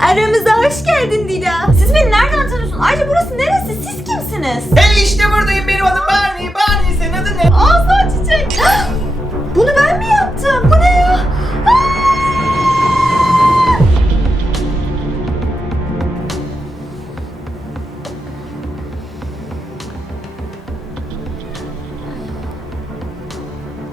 Aramıza hoş geldin Dila. Siz beni nereden tanıyorsunuz? Ayrıca burası neresi? Siz kimsiniz? Hey işte buradayım benim adım Barney. Barney senin adın ne? Ağzına çiçek. Bunu ben mi yaptım? Bu ne ya?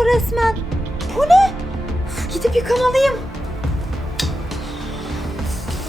Yazıyor resmen. Bu ne? Gidip yıkamalıyım.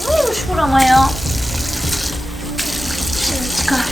Ne olmuş burama ya? Şimdi çıkar.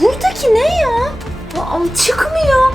Buradaki ne ya? Aa, çıkmıyor.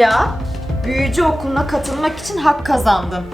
Dila, büyücü okuluna katılmak için hak kazandın.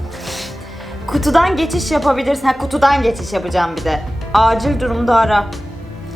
Kutudan geçiş yapabilirsin. Ha kutudan geçiş yapacağım bir de. Acil durumda ara.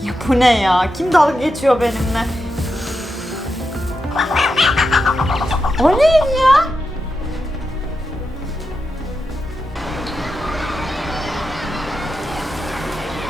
Ya bu ne ya? Kim dalga geçiyor benimle? O neydi ya?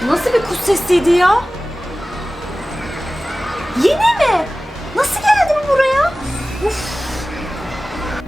Nasıl bir kuş sesiydi ya? Yine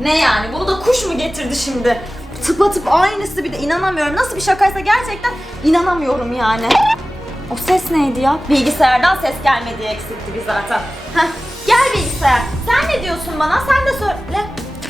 Ne yani? Bunu da kuş mu getirdi şimdi? Tıpatıp aynısı bir de inanamıyorum. Nasıl bir şakaysa gerçekten inanamıyorum yani. O ses neydi ya? Bilgisayardan ses gelmediği eksikti bir zaten. Heh, gel bilgisayar. Sen ne diyorsun bana? Sen de söyle.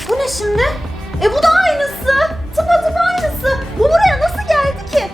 Bu ne şimdi? E bu da aynısı. Tıpatıp aynısı. Bu buraya nasıl geldi ki?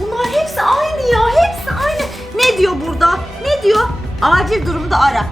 Bunlar hepsi aynı ya. Hepsi aynı. Ne diyor burada? Ne diyor? Acil durumda ara.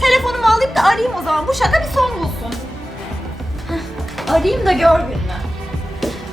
Telefonumu alayım da arayayım o zaman. Bu şaka bir son bulsun. Heh, arayayım da gör gününü.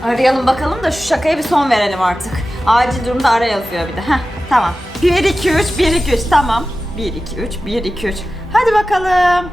Arayalım bakalım da şu şakaya bir son verelim artık. Acil durumda ara yazıyor bir de. Heh, tamam. 1 2 3 1 2 3 tamam. 1 2 3 1 2 3. Hadi bakalım.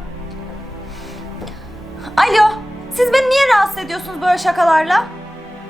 Alo. Siz beni niye rahatsız ediyorsunuz böyle şakalarla?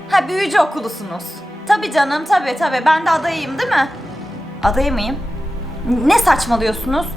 Ha büyücü okulusunuz. Tabii canım tabii tabii. Ben de adayıyım değil mi? Adayı mıyım? Ne saçmalıyorsunuz?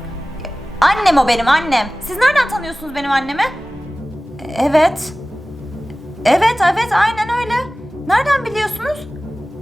Annem o benim annem. Siz nereden tanıyorsunuz benim annemi? Evet. Evet evet aynen öyle. Nereden biliyorsunuz?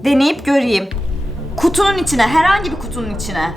Deneyip göreyim. Kutunun içine, herhangi bir kutunun içine.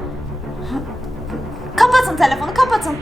Kapatın telefonu, kapatın.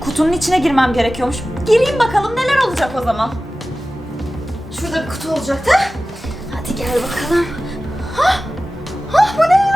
Kutunun içine girmem gerekiyormuş. Gireyim bakalım neler olacak o zaman. Şurada bir kutu olacaktı. Hadi gel bakalım. Hah! Hah bu ne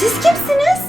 Siz kimsiniz?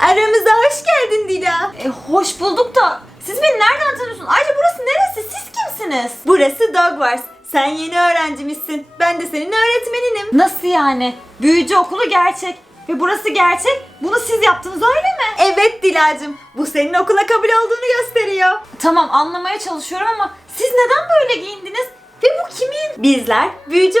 Aramıza hoş geldin Dila. E, hoş bulduk da siz beni nereden tanıyorsunuz? Ayrıca burası neresi? Siz kimsiniz? Burası Dogwars. Sen yeni öğrencimizsin. Ben de senin öğretmeninim. Nasıl yani? Büyücü okulu gerçek. Ve burası gerçek. Bunu siz yaptınız öyle mi? Evet Dilacığım. Bu senin okula kabul olduğunu gösteriyor. Tamam anlamaya çalışıyorum ama siz neden böyle giyindiniz? Ve bu kimin? Bizler büyücü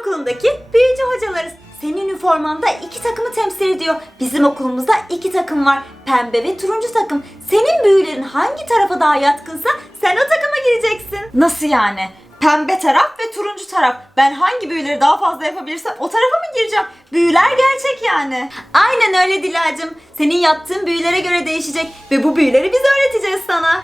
okulundaki büyücü hocalarız. Senin üniformanda iki takımı temsil ediyor. Bizim okulumuzda iki takım var. Pembe ve turuncu takım. Senin büyülerin hangi tarafa daha yatkınsa sen o takıma gireceksin. Nasıl yani? Pembe taraf ve turuncu taraf. Ben hangi büyüleri daha fazla yapabilirsem o tarafa mı gireceğim? Büyüler gerçek yani. Aynen öyle Dilacığım. Senin yaptığın büyülere göre değişecek ve bu büyüleri biz öğreteceğiz sana.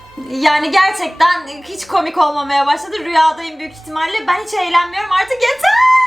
Yani gerçekten hiç komik olmamaya başladı. Rüyadayım büyük ihtimalle. Ben hiç eğlenmiyorum artık yeter.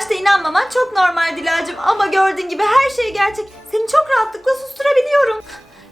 Başta inanmaman çok normal Dilacığım ama gördüğün gibi her şey gerçek. Seni çok rahatlıkla susturabiliyorum.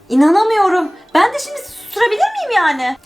İnanamıyorum. Ben de şimdi susturabilir miyim yani?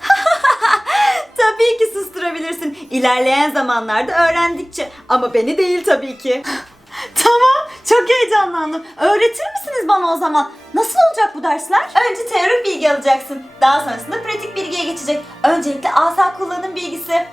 tabii ki susturabilirsin. İlerleyen zamanlarda öğrendikçe ama beni değil tabii ki. tamam Çok heyecanlandım. Öğretir misiniz bana o zaman? Nasıl olacak bu dersler? Önce teorik bilgi alacaksın. Daha sonrasında pratik bilgiye geçecek. Öncelikle asa kullanım bilgisi.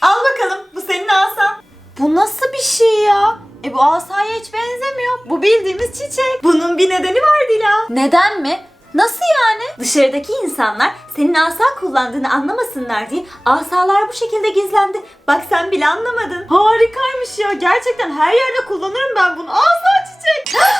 Al bakalım. Bu senin asan. Bu nasıl bir şey ya? E bu asaya hiç benzemiyor. Bu bildiğimiz çiçek. Bunun bir nedeni var Dila. Neden mi? Nasıl yani? Dışarıdaki insanlar senin asa kullandığını anlamasınlar diye asalar bu şekilde gizlendi. Bak sen bile anlamadın. Harikaymış ya. Gerçekten her yerde kullanırım ben bunu. Asa çiçek.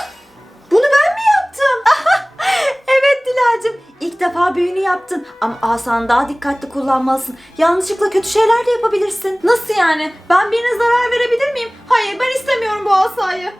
Bunu ben mi yaptım? evet Dilacığım. İlk defa büyünü yaptın. Ama asanı daha dikkatli kullanmalısın. Yanlışlıkla kötü şeyler de yapabilirsin. Nasıl yani? Ben birine zarar verebilir miyim? Hayır ben istemiyorum bu asayı.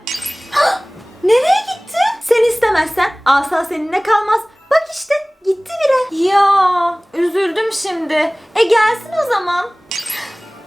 Nereye? Sen istemezsen asa seninle kalmaz. Bak işte gitti bile. Ya üzüldüm şimdi. E gelsin o zaman.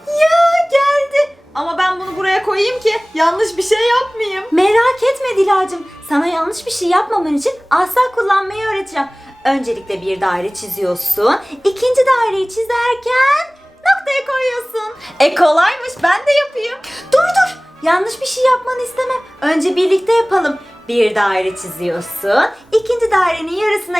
Ya geldi. Ama ben bunu buraya koyayım ki yanlış bir şey yapmayayım. Merak etme Dilacığım. Sana yanlış bir şey yapmaman için asa kullanmayı öğreteceğim. Öncelikle bir daire çiziyorsun. İkinci daireyi çizerken noktayı koyuyorsun. E kolaymış ben de yapayım. Dur dur. Yanlış bir şey yapmanı istemem. Önce birlikte yapalım. Bir daire çiziyorsun. İkinci dairenin yarısına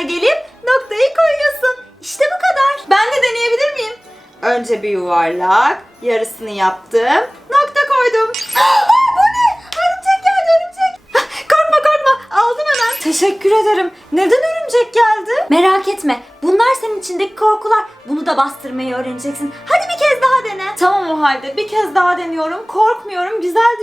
gelip noktayı koyuyorsun. İşte bu kadar. Ben de deneyebilir miyim? Önce bir yuvarlak, yarısını yaptım, nokta koydum. Aa, bu ne? Örümcek geldi örümcek. Korkma korkma aldım hemen. Teşekkür ederim. Neden örümcek geldi? Merak etme. Bunlar senin içindeki korkular. Bunu da bastırmayı öğreneceksin. Hadi bir kez daha dene. Tamam o halde. Bir kez daha deniyorum. Korkmuyorum. Güzel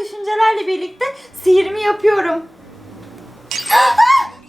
düşüncelerle birlikte sihirimi yapıyorum.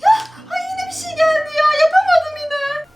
Ya, ay yine bir şey geldi ya. Yapamadım yine.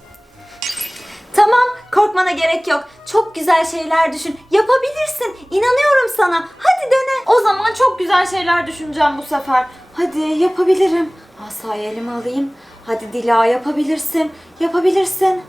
Tamam, korkmana gerek yok. Çok güzel şeyler düşün. Yapabilirsin. İnanıyorum sana. Hadi dene. O zaman çok güzel şeyler düşüneceğim bu sefer. Hadi yapabilirim. Asayı elime alayım. Hadi Dila yapabilirsin. Yapabilirsin.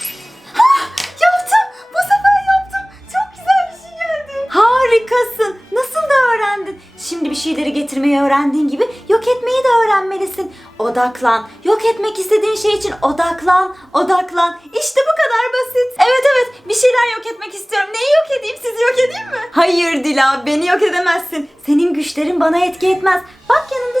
Hah, yaptım. Bu sefer yaptım. Çok güzel bir şey geldi. Harikasın. Nasıl da öğrendin? Şimdi bir şeyleri getirmeyi öğrendiğin gibi yok etmeyi öğrenmelisin. Odaklan. Yok etmek istediğin şey için odaklan. Odaklan. İşte bu kadar basit. Evet evet bir şeyler yok etmek istiyorum. Neyi yok edeyim? Sizi yok edeyim mi? Hayır Dila beni yok edemezsin. Senin güçlerin bana etki etmez. Bak yanında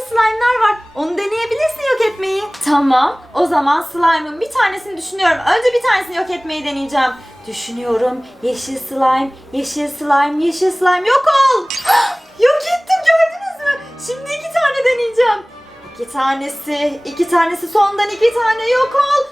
slime'lar var. Onu deneyebilirsin yok etmeyi. Tamam. O zaman slime'ın bir tanesini düşünüyorum. Önce bir tanesini yok etmeyi deneyeceğim. Düşünüyorum. Yeşil slime, yeşil slime, yeşil slime yok ol. yok ettim gördünüz mü? Şimdi iki tane deneyeceğim. İki tanesi, iki tanesi sondan iki tane yok ol.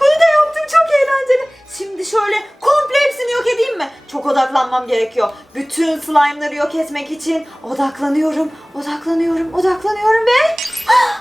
Bunu da yaptım çok eğlenceli. Şimdi şöyle komple hepsini yok edeyim mi? Çok odaklanmam gerekiyor. Bütün slime'ları yok etmek için odaklanıyorum, odaklanıyorum, odaklanıyorum ve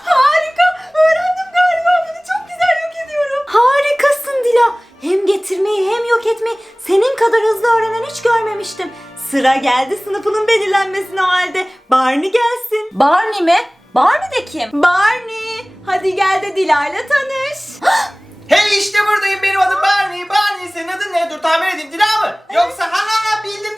harika öğrendim galiba bunu çok güzel yok ediyorum. Harikasın Dila. Hem getirmeyi hem yok etmeyi senin kadar hızlı öğrenen hiç görmemiştim. Sıra geldi sınıfının belirlenmesine o halde. Barney gelsin. Barney mi? Barney de kim? Barney. Hadi gel de Dila'yla tanış. Hey işte buradayım benim adım Barney. Barney senin adın ne? Dur tahmin edeyim Dila mı? Yoksa ha ha ha bildim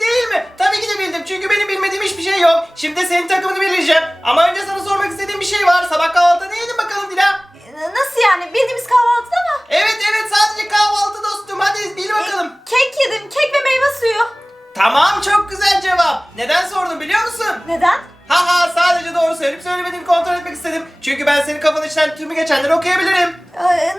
değil mi? Tabii ki de bildim çünkü benim bilmediğim hiçbir şey yok. Şimdi senin takımını belirleyeceğim. Ama önce sana sormak istediğim bir şey var. Sabah kahvaltıda ne yedin bakalım Dila? Nasıl yani? Bildiğimiz kahvaltıda mı? Evet evet sadece kahvaltı dostum. Hadi bil bakalım. Kek yedim. Kek ve meyve suyu. Tamam çok güzel cevap. Neden sordum biliyor musun? Neden? Ha ha sadece doğru söyleyip söylemediğini kontrol etmek istedim. Çünkü ben senin kafanın içinden tümü geçenleri okuyabilirim. Ee,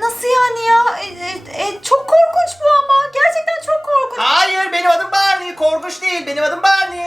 nasıl yani ya? Ee, e, çok korkunç bu ama. Gerçekten çok korkunç. Hayır benim adım Barney. Korkunç değil benim adım Barney.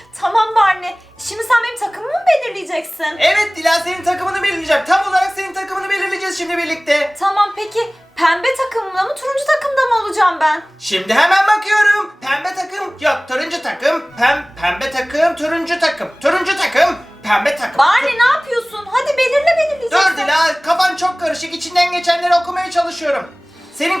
Tamam Barney. Şimdi sen benim takımımı mı belirleyeceksin? Evet Dila senin takımını belirleyeceğim. Tam olarak senin takımını belirleyeceğiz şimdi birlikte. Tamam peki pembe takımda mı turuncu takımda mı olacağım ben? Şimdi hemen bakıyorum. Pembe takım yok turuncu takım. Pem pembe takım turuncu takım. Turuncu takım pembe takım. Barney ne yapıyorsun? Hadi belirle belirleyeceksin. Dur Dila kafan çok karışık. İçinden geçenleri okumaya çalışıyorum. Senin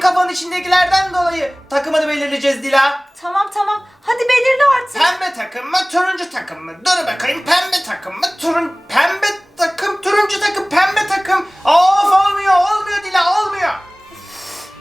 kafanın içindekilerden dolayı takımını belirleyeceğiz Dila. Tamam tamam. Hadi belirle artık. Pembe takım mı turuncu takım mı? Dur bakayım pembe takım mı turun pembe takım turuncu takım pembe takım. Of olmuyor olmuyor Dila olmuyor.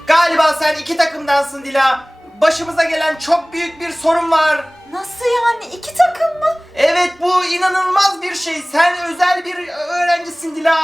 Galiba sen iki takımdansın Dila. Başımıza gelen çok büyük bir sorun var. Nasıl yani? İki takım mı? Evet bu inanılmaz bir şey. Sen özel bir öğrencisin Dila.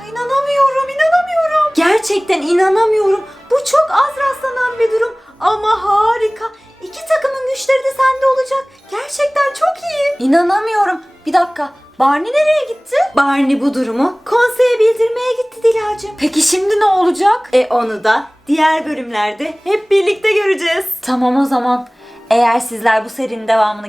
Ay, inanamıyorum, inanamıyorum. Gerçekten inanamıyorum. Bu çok az rastlanan bir durum ama harika. İki takımın güçleri de sende olacak. Gerçekten çok iyi. İnanamıyorum. Bir dakika dakika. Barney nereye gitti? Barney bu durumu konseye bildirmeye gitti Dilacığım. Peki şimdi ne olacak? E onu da diğer bölümlerde hep birlikte göreceğiz. Tamam o zaman. Eğer sizler bu serinin devamını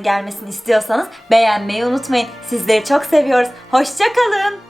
gelmesini istiyorsanız beğenmeyi unutmayın. Sizleri çok seviyoruz. Hoşçakalın.